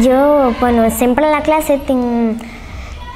Jo, bueno, sempre a la classe tinc,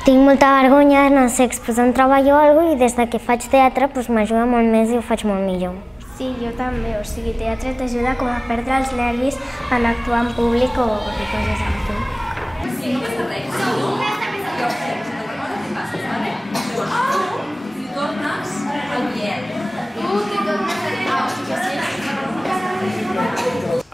tinc molta vergonya, no sé, exposar un treball o alguna i des de que faig teatre doncs, m'ajuda molt més i ho faig molt millor. Sí, jo també. O sigui, teatre t'ajuda com a perdre els nervis en actuar en públic o coses en públic.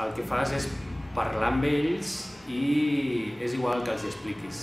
El que fas és parlar amb ells i és igual que els expliquis.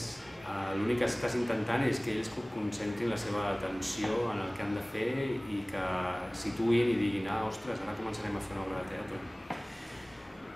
Eh, L'únic que estàs intentant és que ells concentrin la seva atenció en el que han de fer i que situïn i diguin ah, ostres, ara començarem a fer una obra de teatre.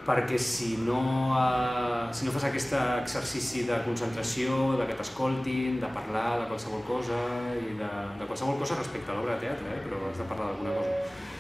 Perquè si no, eh, si no fas aquest exercici de concentració, de que t'escoltin, de parlar de qualsevol cosa i de, de qualsevol cosa respecte a l'obra de teatre, eh, però has de parlar d'alguna cosa.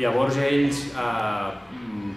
Llavors ells eh,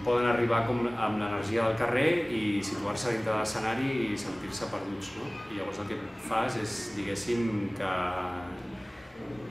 poden arribar com amb l'energia del carrer i situar-se dintre de l'escenari i sentir-se perduts. No? I llavors el que fas és, diguéssim, que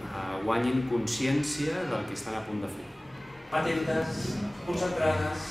eh, guanyin consciència del que estan a punt de fer. atentes, concentrades,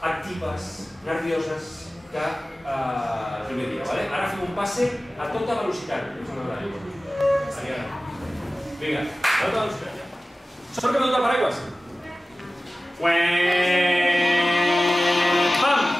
actives, nervioses, que eh, el primer dia. Vale? Ara fem un passe a tota velocitat. Vinga, a tota velocitat. Sort que no te paraigües. ¡Pam!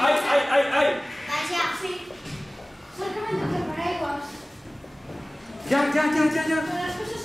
¡Ay, ay, ay, ay! Ya, ya, ya, ya, ya. Las cosas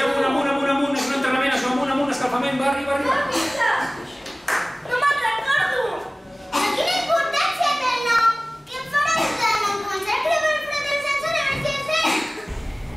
a una, una, una, una, una, una, una, una, una, una, una, una, una, una, una, una, una, una,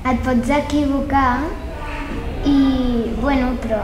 Et pots equivocar i, bueno, però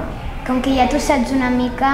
com que ja tu saps una mica...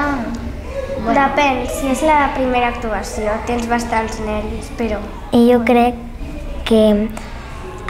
Depèn, si és la primera actuació tens bastants nervis, però... I jo crec que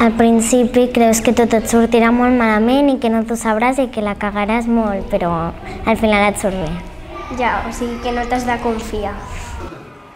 al principi creus que tot et sortirà molt malament i que no t'ho sabràs i que la cagaràs molt, però al final et surt bé. Ja, o sigui que no t'has de confiar.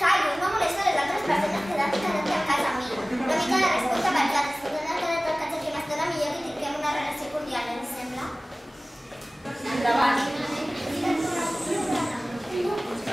Callo, no molesto les altres persones que dan cada al cas a mi. Una mica de respecte per altres. Si donen cada al cas que m'estona millor que tinguem una relació cordial, em sembla.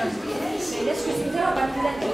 Fins a partir d'aquí.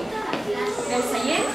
Del seient,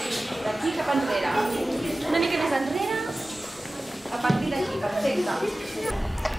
d'aquí cap enrere. Una mica més enrere, a partir d'aquí, perfecte.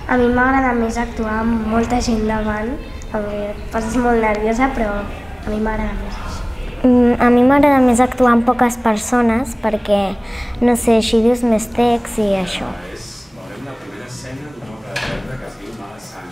A mi m'agrada més actuar amb molta gent davant, perquè et poses molt nerviosa, però a mi m'agrada més això. Mm, A mi m'agrada més actuar amb poques persones perquè, no sé, així dius més text i això. És, veurem la primera escena d'una obra de teatre que es diu Mala Sang.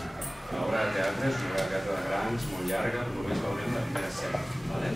L'obra de teatre és una obra de grans, molt llarga, només veurem la primera escena. Vale?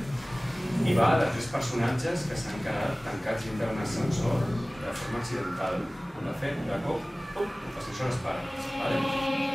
I va de tres personatges que s'han quedat tancats dintre d'un ascensor de forma accidental. De fet, de cop, pum, l'ascensor es para. Vale?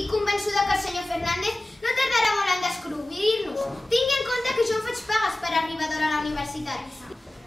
Estic convençuda que el senyor Fernández no tardarà molt en descobrir-nos. Tingui en compte que jo em faig pagues per arribar d'hora a la universitat.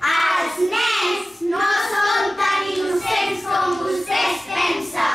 Els nens no són tan innocents com vostès pensa.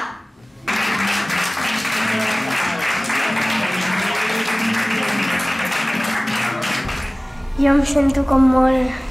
Jo em sento com molt,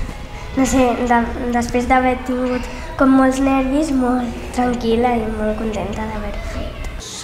no sé, de, després d'haver tingut com molts nervis, molt tranquil·la i molt contenta d'haver-ho fet.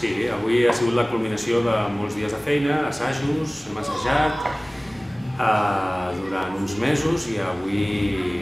Sí, avui ha sigut la culminació de molts dies de feina, assajos, hem assajat eh, durant uns mesos i avui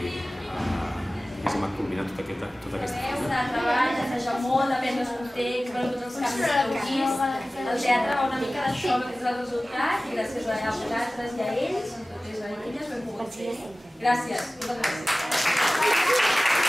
eh, ha culminat tota aquesta, tota aquesta feina. de treball, d'assajar molt, d'aprendre els context, veure tots els canvis que vist. El teatre va una mica d'això, que és el resultat, i gràcies a vosaltres i a ells, a elles, ho hem pogut fer. Gràcies, moltes gràcies.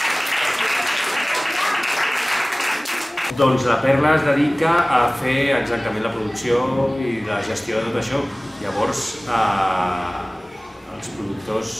Doncs la Perla es dedica a fer exactament la producció i la gestió de tot això. Llavors, eh, els productors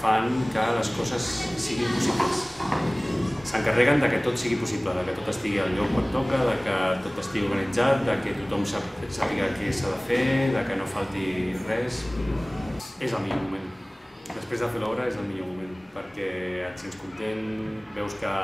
fan que les coses siguin possibles. S'encarreguen de que tot sigui possible, de que tot estigui al lloc quan toca, de que tot estigui organitzat, de que tothom sàpiga què s'ha de fer, de que no falti res. És el millor moment. Després de fer l'obra és el millor moment, perquè et sents content, veus que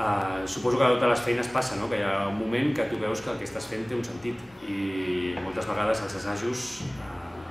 Uh, suposo que totes les feines passa, no? que hi ha un moment que tu veus que el que estàs fent té un sentit i moltes vegades els assajos uh,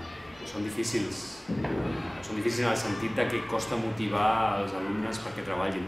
són difícils. Uh, són difícils en el sentit de que costa motivar els alumnes perquè treballin.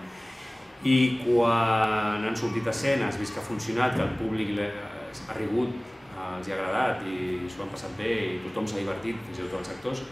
I quan han sortit escenes, vist que ha funcionat, que el públic ha rigut, els hi ha agradat i s'ho han passat bé i tothom s'ha divertit, fins i tot els actors,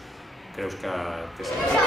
creus que té sentit.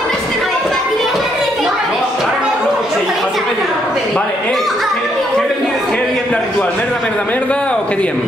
No, ara no, no pot ser, el que. Vale, eh, diem, què diem de ritual? Merda, merda, merda o què diem?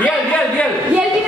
Biel, biel, biel!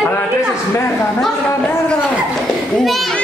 A la 3 és merda, merda, merda! Uh.